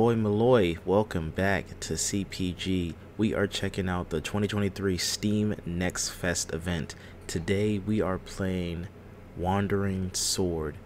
Ahoy Malloy, welcome back to CPG. We are checking out the 2023 Steam Next Fest event. Today we are playing Wandering Sword.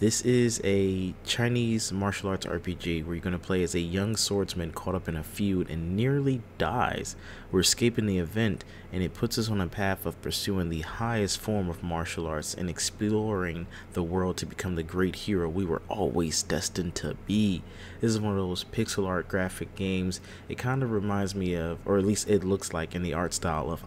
This is a Chinese martial arts RPG where you're going to play as a young swordsman caught up in a feud and nearly dies. We're escaping the event and it puts us on a path of pursuing the highest form of martial arts and exploring the world to become the great hero we were always destined to be. This is one of those pixel art graphic games. It kind of reminds me of, or at least it looks like in the art style of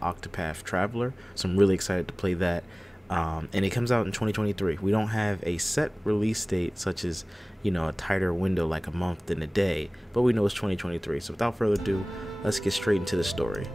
Octopath Traveler. So I'm really excited to play that um, and it comes out in 2023. We don't have a set release date, such as you know a tighter window like a month than a day, but we know it's 2023. So without further ado, let's get straight into the story.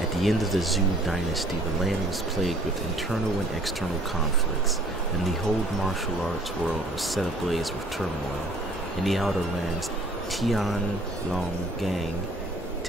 At the end of the Zhou dynasty, the land was plagued with internal and external conflicts, and the whole martial arts world was set ablaze with turmoil. In the outer lands, Tian Long Gang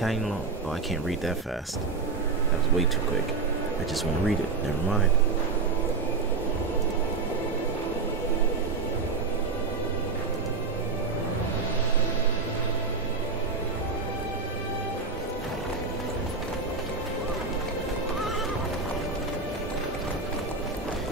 Long. Oh, I can't read that fast. That was way too quick. I just won't read it. Never mind.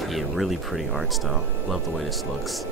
Yeah, really pretty art style. Love the way this looks.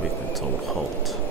We've been told halt.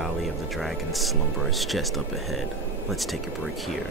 Valley of the Dragon slumber is just up ahead. Let's take a break here.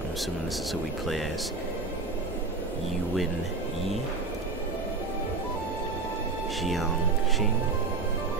I'm assuming this is who we play as. Yuan Yi? Jiang Xing?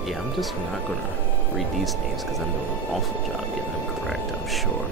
Yeah, I'm just not gonna read these names because I'm doing an awful job getting them correct, I'm sure.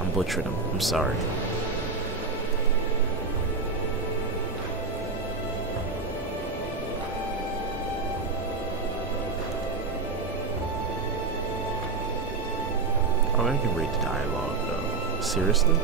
I'm butchering them. I'm sorry. I can read the dialogue though. Seriously?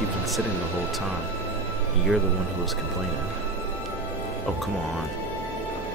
You've been sitting the whole time. You're the one who was complaining. Oh, come on.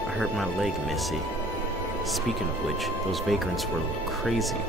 I hurt my leg, Missy. Speaking of which, those vagrants were crazy.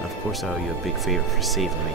Of course, I owe you a big favor for saving me.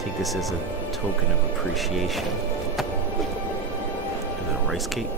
Take this as a token of appreciation. Is that a rice cake?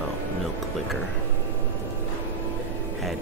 Oh, milk liquor.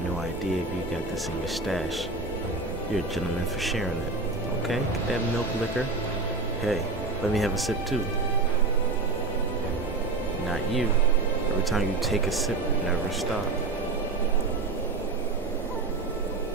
No idea if you got this in your stash. You're a gentleman for sharing it. Okay, get that milk liquor. Hey, let me have a sip too. Not you. Every time you take a sip, you never stop.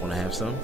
Wanna have some?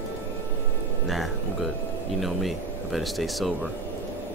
Nah, I'm good. You know me. I better stay sober.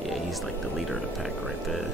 Yeah, he's like the leader of the pack right there.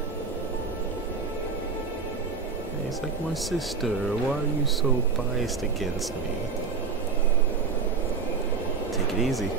He's like, my sister, why are you so biased against me? Take it easy.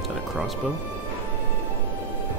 Is that a crossbow?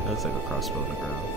Looks like a crossbow on the ground.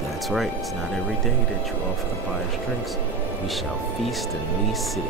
That's right, it's not every day that you offer to buy us drinks. We shall feast in Lee City.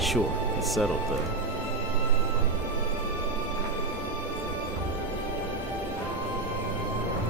Sure, it's settled though.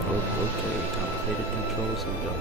Oh, okay, complicated controls. Here we go.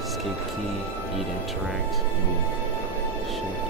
Escape key, eat, interact, move, shift.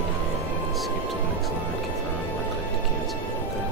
And skip to the next line, confirm, right click to cancel. Okay.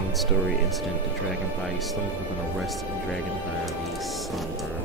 Main story incident the dragon body slumber. We're gonna the dragon body slumber.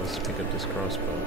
Let's pick up this crossbow.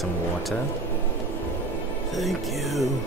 Some water? Thank you.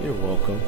You're welcome.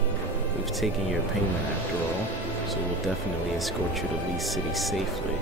We've taken your payment after all, so we'll definitely escort you to Lee City safely.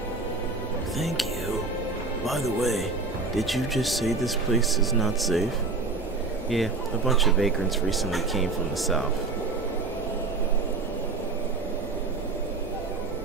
Thank you. By the way, did you just say this place is not safe? Yeah, a bunch of vagrants recently came from the south.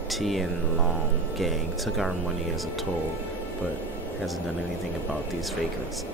Tian Long gang took our money as a toll, but hasn't done anything about these vagrants.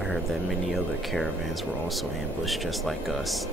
I heard that many other caravans were also ambushed just like us.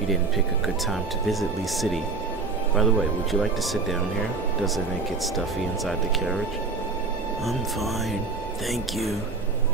You didn't pick a good time to visit Lee City. By the way, would you like to sit down here? Doesn't it get stuffy inside the carriage? I'm fine, thank you.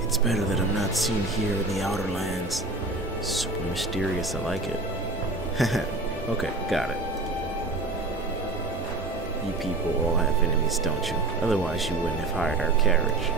It's better that I'm not seen here in the outer lands. Super mysterious, I like it. okay, got it. You people all have enemies, don't you? Otherwise you wouldn't have hired our carriage.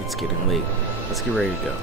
It's getting late. Let's get ready to go.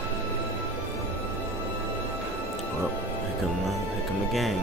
Well, here come here come the gang.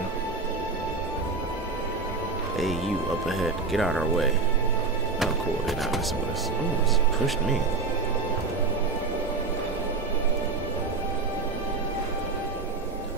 Hey, you up ahead. Get out of our way. Oh, cool. They're not messing with us. Oh, it's pushed me.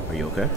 Are you okay?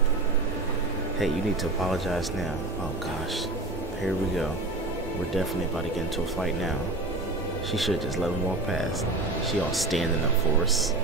Hey, you need to apologize now. Oh, gosh. Here we go. We're definitely about to get into a fight now. She should just let him walk past. She all standing up for us.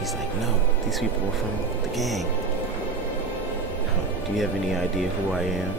He's like, no, these people were from the gang. Do you have any idea who I am?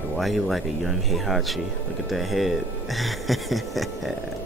And why you like a young Heihachi? Look at that head.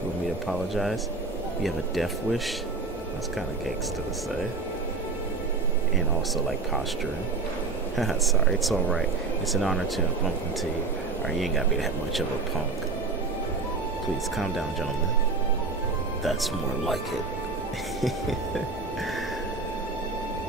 you want me to apologize? You have a death wish? That's kind of gangster to say. And also like posturing. Sorry, it's alright. It's an honor to bump into you. Or you ain't gotta be that much of a punk. Please calm down, gentlemen. That's more like it.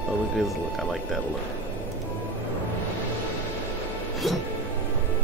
oh, look at his look. I like that look.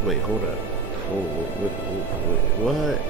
Wait, hold up. Oh, wait, wait, what?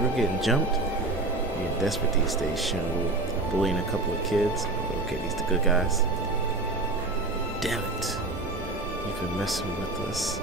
We're getting jumped? You're desperate these days, Shinwu. Bullying a couple of kids. Okay, these the good guys. Damn it. You've been messing with us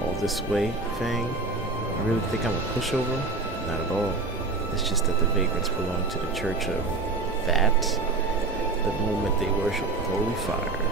all this way, Fang. You really think I'm a pushover? Not at all. It's just that the vagrants belong to the Church of that. The moment they worship the holy fire.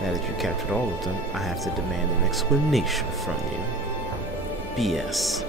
Now that you captured all of them, I have to demand an explanation from you. BS.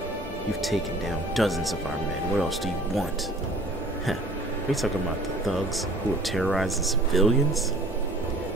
You've taken down dozens of our men. What else do you want? You talking about the thugs who are terrorizing civilians?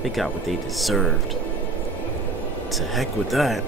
They got what they deserved. To heck with that.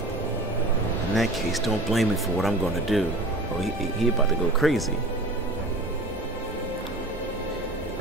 In that case, don't blame me for what I'm gonna do. Oh, he, he about to go crazy.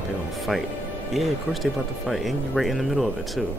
They're gonna fight. Yeah, of course they about to fight. And you're right in the middle of it too.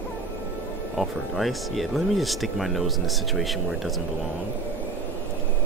Offer advice? Yeah, let me just stick my nose in a situation where it doesn't belong.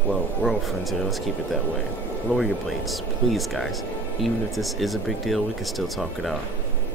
Well, we're all friends here. Let's keep it that way. Lower your blades. Please, guys. Even if this is a big deal, we can still talk it out.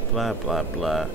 Blah, blah, blah.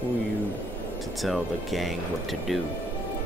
Who are you to tell the gang what to do?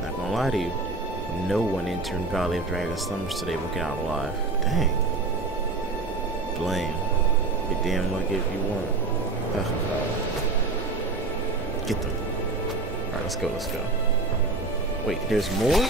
Not gonna lie to you. No one entered Valley of Dragon Slumbers today get out alive. Dang. Blame. Get damn lucky if you want. get them. Alright, let's go, let's go. Wait, there's more?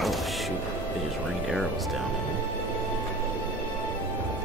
Oh shoot. They just rained arrows down on me.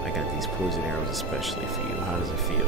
I got these poison arrows especially for you. How does it feel?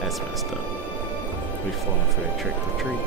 That's messed up. We falling for a trick or treat.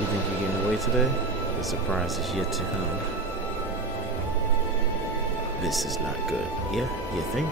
You think you're getting away today? The surprise is yet to come. This is not good. Yeah, you think?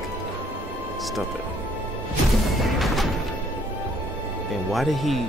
Stop it. And why did he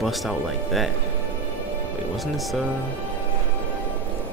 bust out like that? Wait, wasn't this, uh...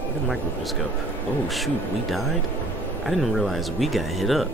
Where did my group just go? Oh, shoot, we died? I didn't realize we got hit up.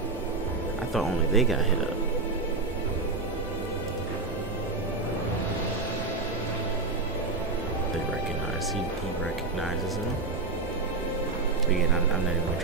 I thought only they got hit up.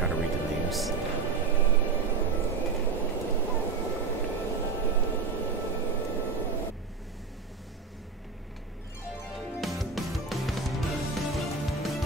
To read the names.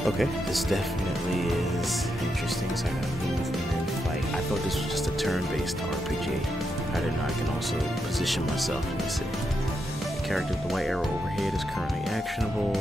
Okay, this definitely is interesting. So I gotta move and then fight. I thought this was just a turn-based RPG. I didn't know I can also position myself. Me see. The character with the white arrow overhead is currently actionable.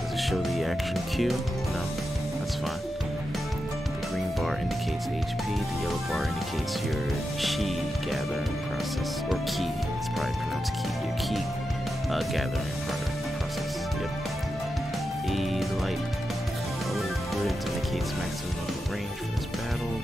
Does it show the action queue? No, indicates HP, the yellow bar indicates your chi gathering process, or key, it's probably pronounced key, your key uh, gathering process. Yep. The light color grids indicates maximum range for this battle.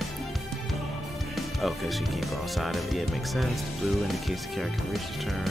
Okay, so you can't go outside of it. Yeah, it makes sense. The blue indicates the character reaches turn.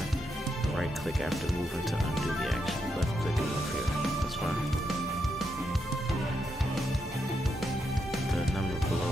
Right click after moving to undo the action.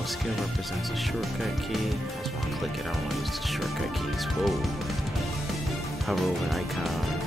Skill represents a shortcut key. I just want to click it. I don't want to use the shortcut keys. Whoa. Hover over an icon.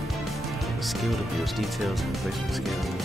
The skill to details and replacement skills.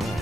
Oh,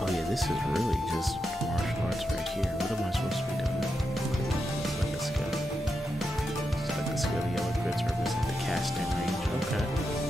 oh yeah, this is really just martial arts right here. What am I supposed to be doing? Select the skill. Select the skill. The yellow grids represent the casting range. Okay.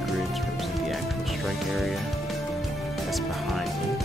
The grids represent the actual strike area. That's behind me.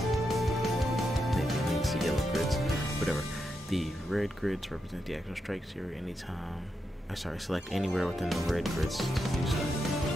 Maybe it means the yellow grids. Whatever. The red grids represent the actual strike area anytime. I sorry, select anywhere within the red grids to use them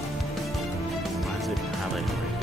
is it highlighted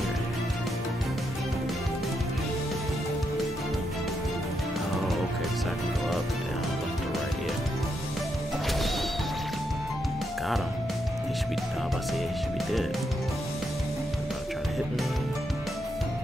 About to try to hit me.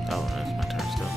Oh, that's my turn still.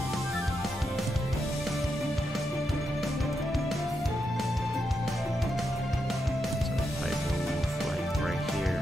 So I move like right here.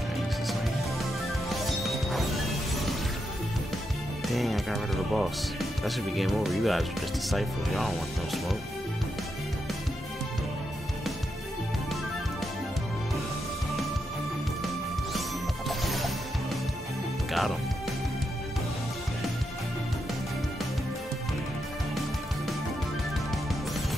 I use this like Dang, I got rid of the boss. That should be game over. You guys are just disciples. Y'all don't want no smoke.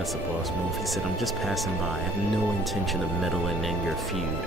That's a boss move. He said, I'm just passing by. I have no intention of meddling in your feud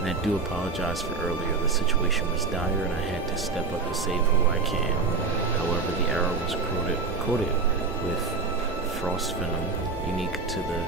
and I do apologize for earlier. The situation was dire and I had to step up to save who I can. However, the arrow was coated, coated with frost venom unique to the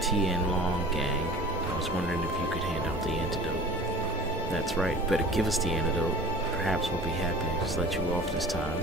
Tianlong gang. I was wondering if you could hand out the antidote. That's right, better give us the antidote. Perhaps we'll be happy to just let you off this time.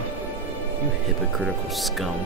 You hypocritical scum.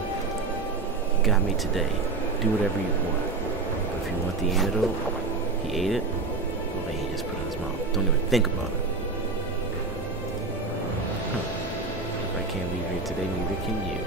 Got me today. Do whatever you want. But if you want the antidote, he ate it, way he just put it in his mouth. Don't even think about it. Huh. If I can't leave here today, neither can you.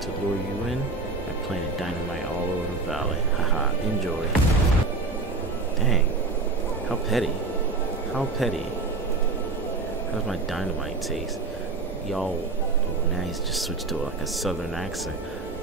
To lure you in, I planted dynamite all over the valley. Haha, enjoy. Dang. How petty. How petty. How does my dynamite taste? Y'all, oh, now he's just switched to like a southern accent.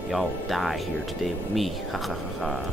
Y'all die here today with me. Ha ha ha ha.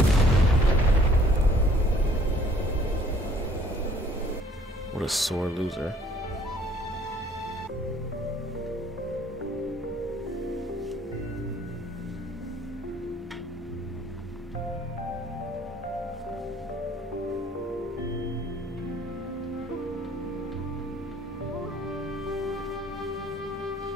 What a sore loser.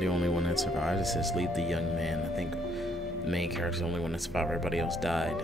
The only one that survived? It says lead the young man. I think the main character's the only one that survived. Everybody else died.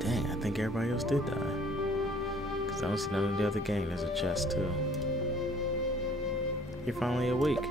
Dang, I think everybody else did die. Because I don't see none of the other gang. There's a chest, too. You're finally awake.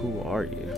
Who are you?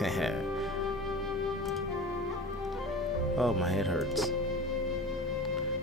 oh, my head hurts.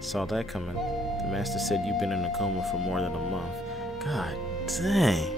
Saw that coming. The master said you've been in a coma for more than a month. God dang.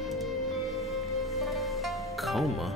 Coma?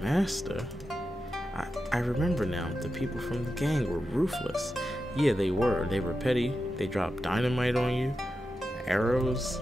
Master? I, I remember now. The people from the gang were ruthless. Yeah, they were. They were petty. They dropped dynamite on you, arrows.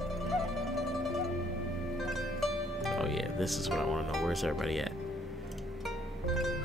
Oh, yeah, this is what I want to know. Where's everybody at?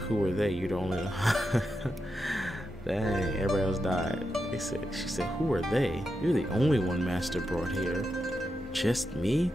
Who are they? You don't know. Dang, everybody else died. They said, she said, who are they? You're the only one Master brought here. Just me?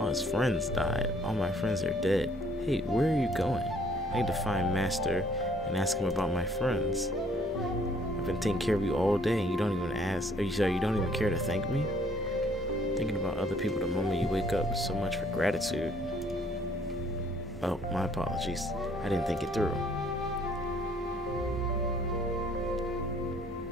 All his friends died. All my friends are dead. Hey, where are you going? I need to find Master and ask him about my friends. I've been taking care of you all day and you don't even ask. Are you sorry? You don't even care to thank me? Thinking about other people the moment you wake up. So much for gratitude. Oh, my apologies. I didn't think it through.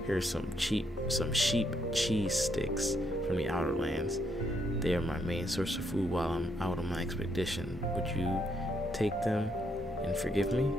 Here's some cheap, some sheep cheese sticks from the outer lands. They are my main source of food while I'm out on my expedition. Would you take them and forgive me?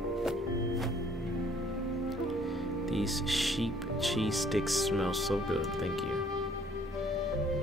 These sheep cheese sticks smell so good. Thank you.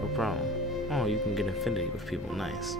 No problem. Oh, you can get affinity with people. Nice.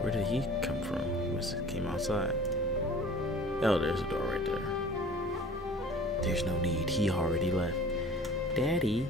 Where did he come from? He came outside. Oh, there's a door right there. There's no need. He already left. Daddy.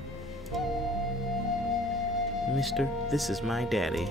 Mister, this is my daddy.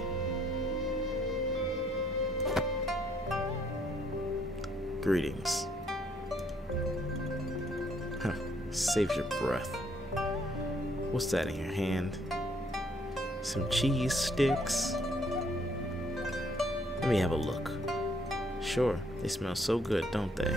Greetings. Huh. Save your breath. What's that in your hand? Some cheese sticks? Let me have a look. Sure, they smell so good, don't they?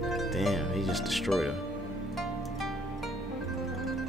Damn, he just destroyed them.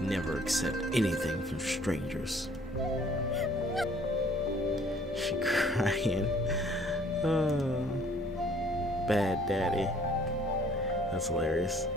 Never accept anything from strangers. She crying. Oh, bad daddy. That's hilarious.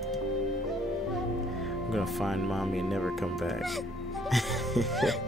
I'm gonna find mommy and never come back.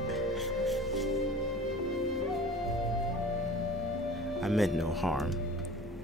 I meant no harm.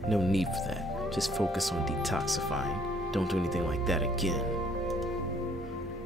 No need for that. Just focus on detoxifying. Don't do anything like that again.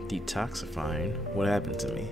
Detoxifying? What happened to me?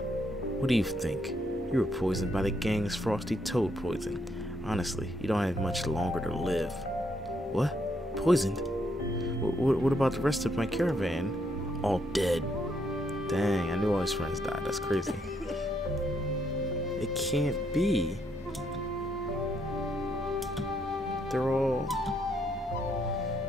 What do you think? You were poisoned by the gang's frosty toad poison. Honestly, you don't have much longer to live. What? Poisoned? What, what about the rest of my caravan? All dead. Dang, I knew all his friends died. That's crazy. It can't be. They're all.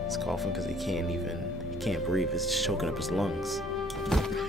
He's coughing because he can't even. He can't breathe. Just choking up his lungs.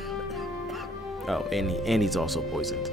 Oh, and he, and he's also poisoned.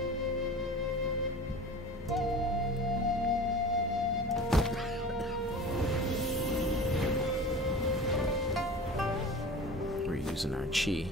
Chi.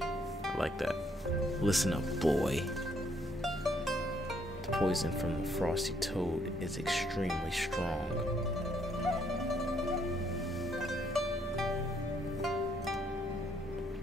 I like that. Listen up, boy. The poison from the frosty toad is extremely strong.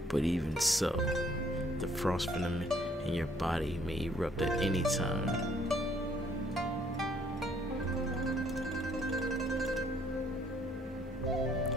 But even so, the frost venom in your body may erupt at any time.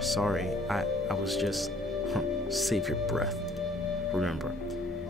Sorry, I, I was just. Save your breath. Remember,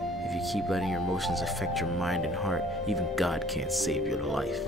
if you keep letting your emotions affect your mind and heart, even God can't save your life.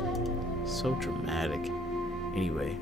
So dramatic. Anyway,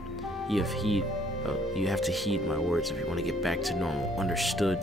you have heed. Uh, you have to heed my words if you want to get back to normal. Understood?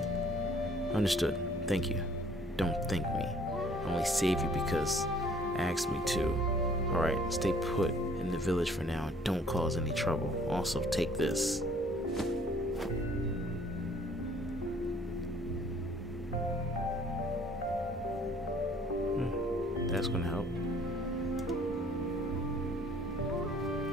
Understood. Thank you. Don't thank me. I only save you because asked me to. Alright, stay put in the village for now and don't cause any trouble. Also, take this.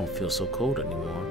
Don't feel so cold anymore.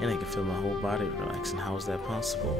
And I can feel my whole body relaxing. How is that possible?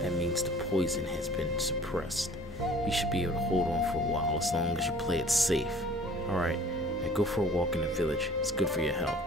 That means the poison has been suppressed. You should be able to hold on for a while as long as you play it safe. Alright, now go for a walk in the village. It's good for your health.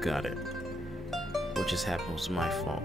Got it. What just happened was my fault.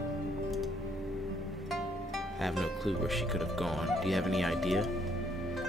I have no clue where she could have gone. Do you have any idea?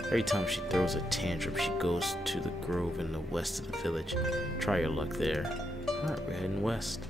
Every time she throws a tantrum, she goes to the grove in the west of the village. Try your luck there. Alright, we're heading west.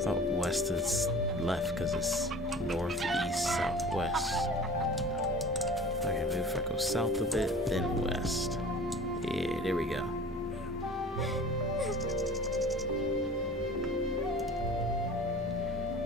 thought west is left because it's north, east, southwest. Okay, maybe if I go south a bit, then west. Yeah, there we go.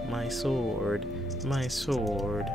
My sword, my sword.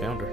Found her.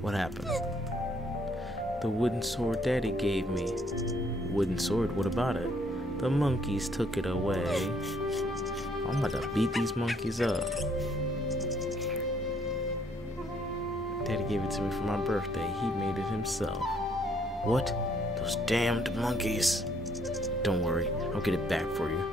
What happened? The wooden sword daddy gave me. Wooden sword, what about it? The monkeys took it away. I'm about to beat these monkeys up. Gave it to me for my birthday. He made it himself. What? Those damned monkeys. Don't worry, I'll get it back for you.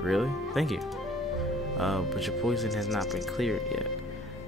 Really? Thank you. Uh, but your poison has not been cleared yet.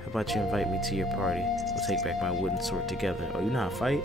How about you invite me to your party? We'll take back my wooden sword together. Oh, you know how to fight?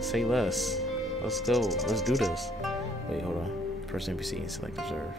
Say less. Let's go. Let's do this. Wait, hold on. Person NPC and select observe.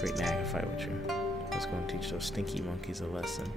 Great, I can fight with you. Let's go and teach those stinky monkeys a lesson.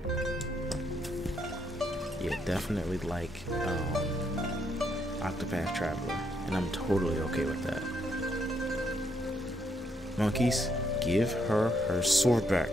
Yeah, definitely like um, Octopath Traveler, and I'm totally okay with that. Monkeys, give her her sword back.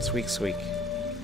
Squeak, squeak.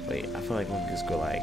Wait, I feel like monkeys go like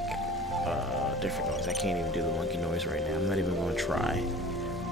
uh, different noise. I can't even do the monkey noise right now. I'm not even going to try.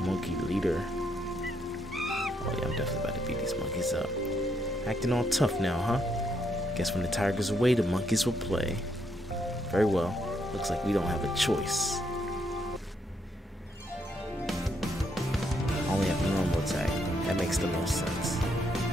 Monkey leader. Oh yeah, I'm definitely about to beat these monkeys up. Acting all tough now, huh? Guess when the tiger's away, the monkeys will play. Very well. Looks like we don't have a choice. Only have normal attack. That makes the most sense.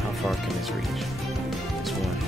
How far can this reach? This one.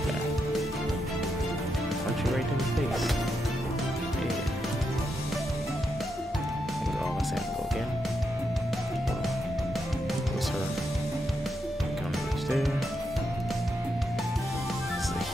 Okay. Punch you right in the face. Yeah. Go again. What's her? Come.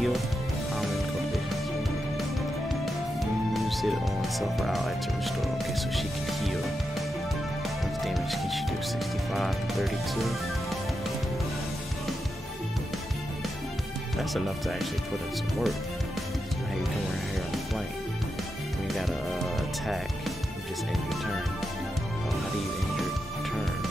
Heal. Um, Common cultivation. Use it on self or ally to restore. Okay, so she can heal. Much damage can she do? 65, 32. That's enough to actually put in some work.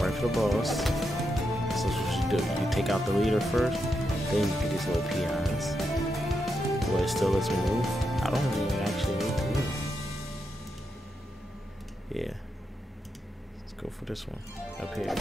Right for the boss. So what you do. You take out the leader first, then you get these little peons. Boy, it still lets me move. I don't even actually need to move. Yeah. Let's go for this one. Up here.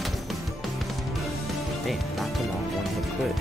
Damn, knocked him off one hit quit.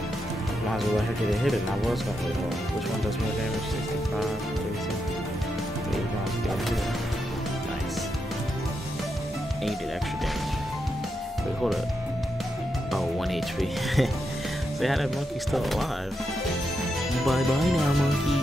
Might as well let her get a hit and I was gonna hit her. Which one does more damage? 65, 32. Yeah, might as well get a hit. Nice. And you did extra damage. Hold up. Oh, 1 HP. Say how that monkey's still alive. Bye bye now, monkey.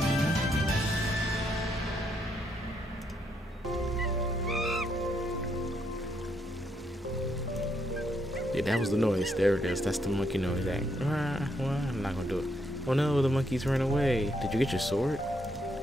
Yeah, that was the noise. There it is. That's the monkey noise. That, ah, well, I'm not gonna do it. Oh no, the monkey's ran away. Did you get your sword?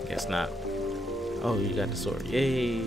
Guess not. Oh, you got the sword. Yay.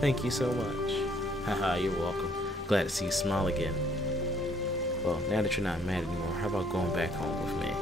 Thank you so much. Haha, you're welcome. Glad to see you smile again. Well, now that you're not mad anymore, how about going back home with me?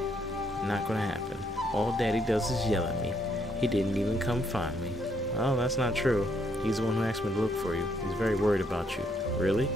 Not gonna happen. All daddy does is yell at me. He didn't even come find me. Oh, that's not true. He's the one who asked me to look for you. He's very worried about you. Really?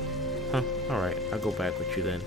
Huh, alright, I'll go back with you then.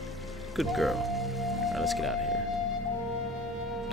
Good girl. Alright, let's get out of here.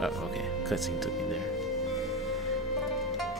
Oh, okay. Cutscene took me there.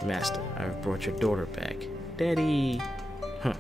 Master, I've brought your daughter back. Daddy! Huh.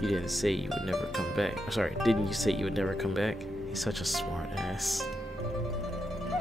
You didn't say you would never come back. Oh, sorry, didn't you say you would never come back? He's such a smart ass.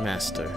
Master,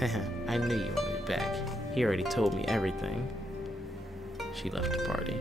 I knew you would be back. He already told me everything. She left the party.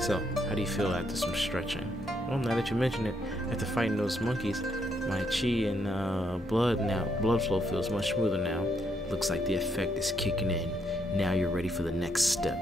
So, how do you feel after some stretching? Well, now that you mention it, after fighting those monkeys, my chi and uh, blood now, blood flow feels much smoother now. Looks like the effect is kicking in. Now you're ready for the next step.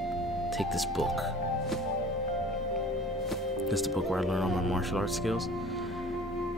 Take this book. This is the book where I learn all my martial arts skills.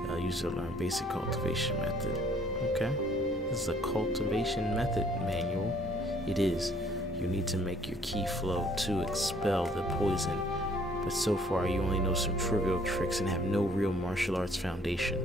I use it to learn basic cultivation method. Okay. This is a cultivation method manual. It is. You need to make your ki flow to expel the poison but so far you only know some trivial tricks and have no real martial arts foundation.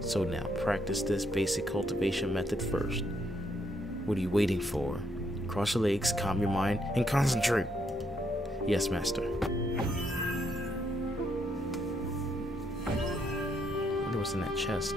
So now, practice this basic cultivation method first. What are you waiting for? Cross your legs, calm your mind, and concentrate. Yes, master. In that chest.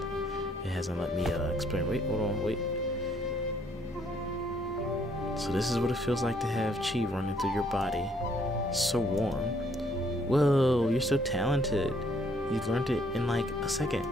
It hasn't let me uh, explain. Wait, hold on, wait. So this is what it feels like to have chi running through your body. So warm. Whoa, you're so talented. You learned it in like a second.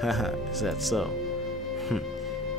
Haha, is that so? Hmm,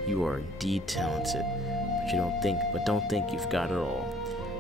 you are indeed talented, but you don't think, but don't think you've got it all.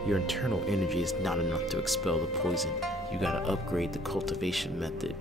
Your internal energy is not enough to expel the poison. You gotta upgrade the cultivation method.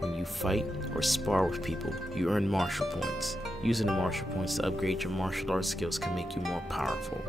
When you fight or spar with people, you earn martial points. Using the martial points to upgrade your martial arts skills can make you more powerful.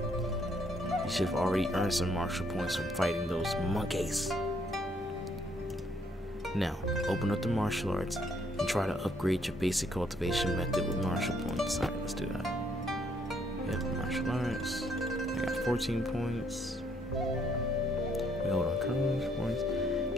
You should have already earned some martial points from fighting those monkeys. Now, open up the martial arts and try to upgrade your basic cultivation method with martial points. Alright, let's do that. Yep, martial arts. I got 14 points. We hold on courage points.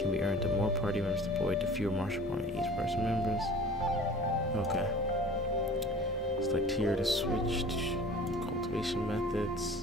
Can be earned to more party members deployed to fewer martial points each person members. Okay. Select here to switch to cultivation methods.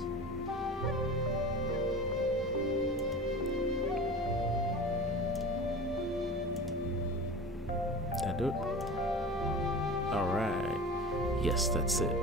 That do it? Alright. Yes, that's it.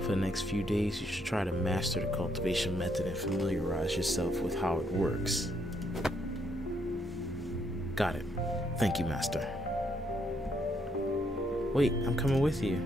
For the next few days, you should try to master the cultivation method and familiarize yourself with how it works. Got it. Thank you, Master. Wait, I'm coming with you.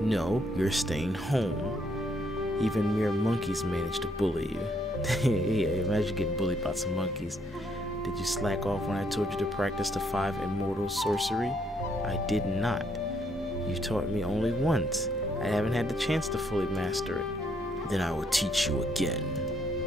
No, you're staying home. Even mere monkeys manage to bully you. yeah, imagine getting bullied by some monkeys. Did you slack off when I told you to practice the five immortal sorcery? I did not. You taught me only once. I haven't had the chance to fully master it. Then I will teach you again.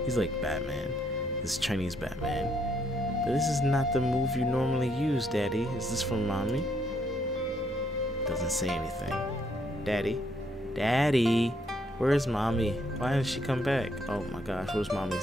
He's like Batman. This Chinese Batman. This is not the move you normally use, Daddy. Is this from Mommy? Doesn't say anything. Daddy? Daddy? Where's Mommy? Why didn't she come back? Oh my gosh, where's Mommy?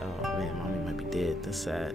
Oh man, Mommy might be dead. That's sad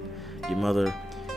your mother,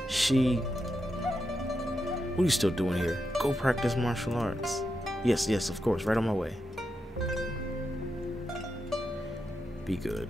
she. What are you still doing here? Go practice martial arts. Yes, yes, of course, right on my way. Be good.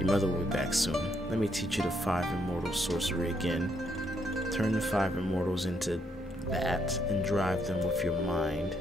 Your mother will be back soon. Let me teach you the five immortal sorcery again. Turn the five immortals into that and drive them with your mind.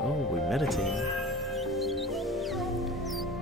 Oh, we meditate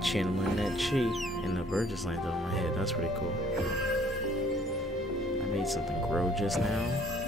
channeling that chi and the bird just landed on my head. That's pretty cool. I made something grow just now.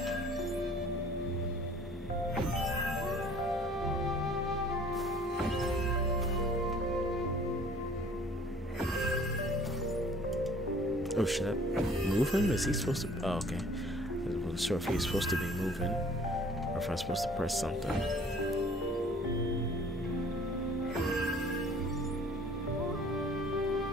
Oh, should I move him? Is he supposed to? Oh, okay. I wasn't sure if he's supposed to be moving or if I'm supposed to press something.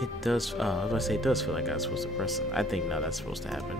It does. Uh, I was gonna say it does feel like I was supposed to press it. I think now that's supposed to happen.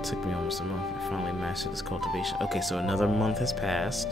It took me almost a month. I finally mastered this cultivation. Okay, so another month has passed.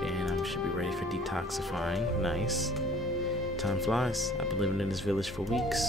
And I should be ready for detoxifying. Nice. Time flies. I've been living in this village for weeks.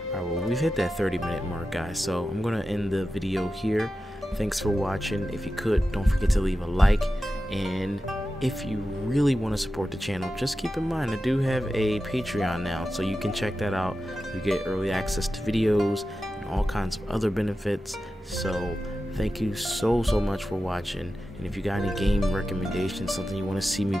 Alright, well, we've hit that 30 minute mark, guys. So I'm going to end the video here. Thanks for watching. If you could, don't forget to leave a like. And if you really want to support the channel, just keep in mind I do have a Patreon now. So you can check that out. You get early access to videos and all kinds of other benefits. So thank you so so much for watching. And if you got any game recommendations something you want to see me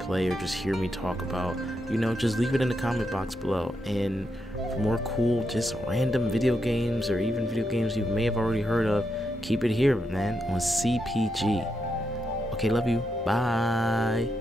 play or just hear me talk about you know just leave it in the comment box below. And for more cool just random video games or even video games you may have already heard of keep it here man on cpg okay love you. Bye